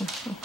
Mm-hmm.